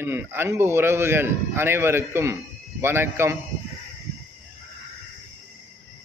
என் அன்பு உறவுகள் அனைவருக்கும் வணக்கம்.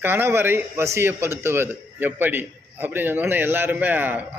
கணவரை வசியப்படுத்துவது எப்படி? அப்படின்னு சொன்னோன்னே எல்லாருமே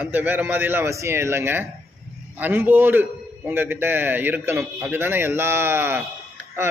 அந்த வேற மாதிரிலாம் வசியம் இல்லைங்க. அன்போடு உங்ககிட்ட இருக்கணும். அப்படிதானே எல்லா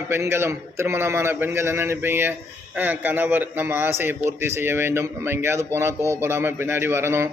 பெண்களும் திருமணமான பெண்கள் என்ன நினைப்பீங்க? கணவர் நம்ம ஆசையை பூர்த்தி செய்ய வேண்டும். நம்ம எங்கேயாவது போனால் கோவப்படாமல் பின்னாடி வரணும்.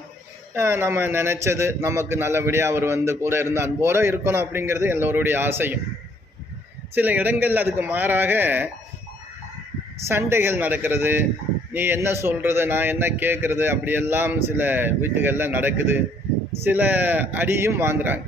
நம்ம நினச்சது நமக்கு நல்லபடியாக அவர் வந்து கூட இருந்து அன்போடு இருக்கணும் அப்படிங்கிறது எல்லோருடைய ஆசையும். சில இடங்கள் அதுக்கு மாறாக சண்டைகள் நடக்கிறது. நீ என்ன சொல்கிறது நான் என்ன கேட்குறது அப்படியெல்லாம் சில வீட்டுகளில் நடக்குது. சில அடியும் வாங்குறாங்க.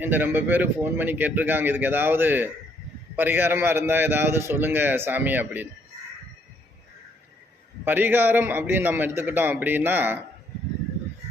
இந்த ரொம்ப பேர் ஃபோன் பண்ணி கேட்டிருக்காங்க. இதுக்கு ஏதாவது பரிகாரமாக இருந்தால் ஏதாவது சொல்லுங்கள் சாமி அப்படின்னு. பரிகாரம் அப்படின்னு நம்ம எடுத்துக்கிட்டோம் அப்படின்னா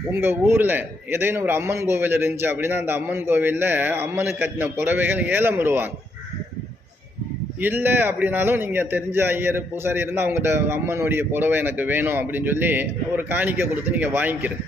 உங்கள் ஊரில் ஏதேனும் ஒரு அம்மன் கோவில் இருந்துச்சு அப்படின்னா அந்த அம்மன் கோவிலில் அம்மனுக்கு கட்டின புடவைகள் ஏலம் விடுவாங்க இல்லை அப்படின்னாலும் நீங்கள் தெரிஞ்ச ஐயர் பூசாரி இருந்தால் அவங்ககிட்ட அம்மனுடைய புடவை எனக்கு வேணும் அப்படின்னு சொல்லி ஒரு காணிக்கை கொடுத்து நீங்கள் வாங்கிக்கிறது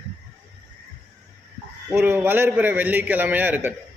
ஒரு வளர்பிற வெள்ளிக்கிழமையாக இருக்கட்டும்.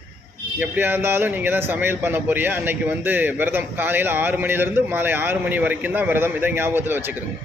எப்படியா இருந்தாலும் நீங்கள் தான் சமையல் பண்ண போறியா அன்னைக்கு வந்து விரதம் காலையில் ஆறு மணிலேருந்து மாலை ஆறு மணி வரைக்கும் தான் விரதம் இதை ஞாபகத்தில் வச்சுக்கிறோங்க.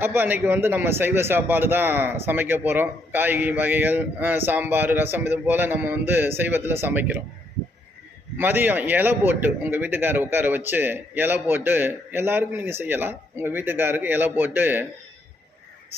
அப்போ அன்றைக்கி வந்து நம்ம சைவ சாப்பாடு தான் சமைக்க போகிறோம் காய்கறி வகைகள் சாம்பார் ரசம் இது போல் நம்ம வந்து சைவத்தில் சமைக்கிறோம். மதியம் இலை போட்டு உங்கள் வீட்டுக்காரை உட்கார வச்சு இலை போட்டு எல்லாருக்கும் நீங்கள் செய்யலாம். உங்கள் வீட்டுக்காருக்கு இலை போட்டு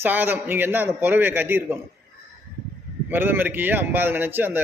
சாதம் நீங்கள் என்ன அந்த புடவையை கட்டியிருக்கணும்? விரதம் இருக்கியே அம்பாள் நினச்சி அந்த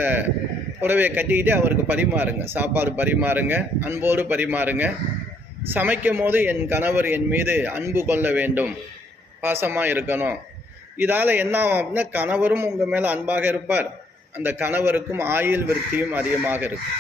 புடவையை கட்டிக்கிட்டு அவருக்கு பரிமாறுங்க. சாப்பாடு பரிமாறுங்க அன்போடு பரிமாறுங்க. சமைக்கும் போது என் கணவர் என் மீது அன்பு கொள்ள வேண்டும். பாசமாக இருக்கணும். இதால் என்ன ஆகும் அப்படின்னா கணவரும் உங்கள் மேலே அன்பாக இருப்பார். அந்த கணவருக்கும் ஆயுள் விருத்தியும் அதிகமாக இருக்கும்.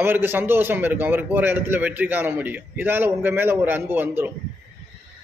அவருக்கு சந்தோஷம் இருக்கும். அவருக்கு போகிற இடத்துல வெற்றி காண முடியும். இதால் உங்கள் மேலே ஒரு அன்பு வந்துடும்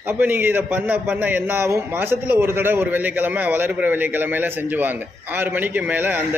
அப்போ நீங்கள் இதை பண்ண பண்ண என்ன ஆகும்? மாதத்தில் ஒரு தடவை ஒரு வெள்ளிக்கிழமை வளர்ப்புற வெள்ளிக்கிழமையில செஞ்சுவாங்க. ஆறு மணிக்கு மேலே அந்த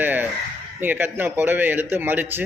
நீங்கள் கட்டின புடவை எடுத்து மடித்து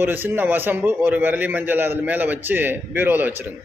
ஒரு சின்ன வசம்பு ஒரு விரலி மஞ்சள் அதில் மேலே வச்சு பீரோவில் வச்சுருங்க.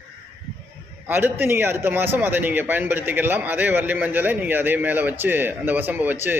அடுத்து நீங்கள் அடுத்த மாதம் அதை நீங்கள் பயன்படுத்திக்கலாம். அதே வரலி மஞ்சளை நீங்கள் அதே மேலே வச்சு அந்த வசம்பை வச்சு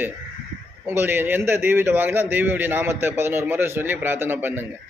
உங்களுடைய எந்த தேவியிட்ட வாங்கினாலும் தேவியுடைய நாமத்தை பதினோரு முறை சொல்லி பிரார்த்தனை பண்ணுங்கள்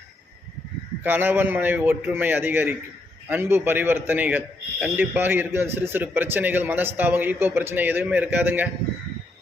கணவன் மனைவி ஒற்றுமை அதிகரிக்கும். அன்பு பரிவர்த்தனைகள் கண்டிப்பாக இருக்கிற சிறு சிறு பிரச்சனைகள் மனஸ்தாபம் ஈகோ பிரச்சனை எதுவுமே இருக்காதுங்க.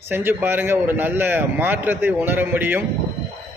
செஞ்சு பாருங்கள் ஒரு நல்ல மாற்றத்தை உணர முடியும்.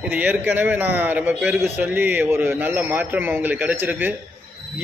இது ஏற்கனவே நான் ரொம்ப பேருக்கு சொல்லி ஒரு நல்ல மாற்றம் அவங்களுக்கு கிடச்சிருக்கு.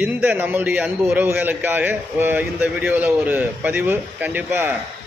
இந்த நம்மளுடைய அன்பு உறவுகளுக்காக இந்த வீடியோவில் ஒரு பதிவு. கண்டிப்பாக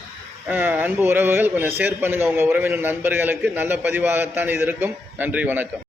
அன்பு உறவுகள் கொஞ்சம் ஷேர் பண்ணுங்கள் உங்கள் உறவினர் நண்பர்களுக்கு. நல்ல பதிவாகத்தான் இது இருக்கும். நன்றி வணக்கம்.